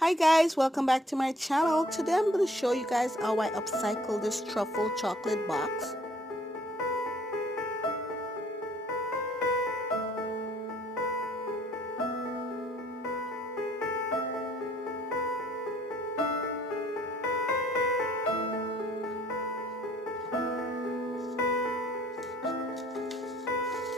Hi guys, welcome back to my channel. Today I'm going to show you guys how I upcycle this truffle chocolate box.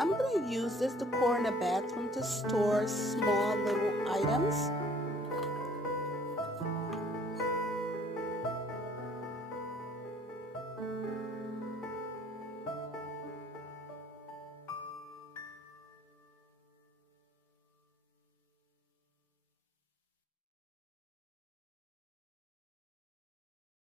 I'm going to use this decor in the bathroom to store small little items.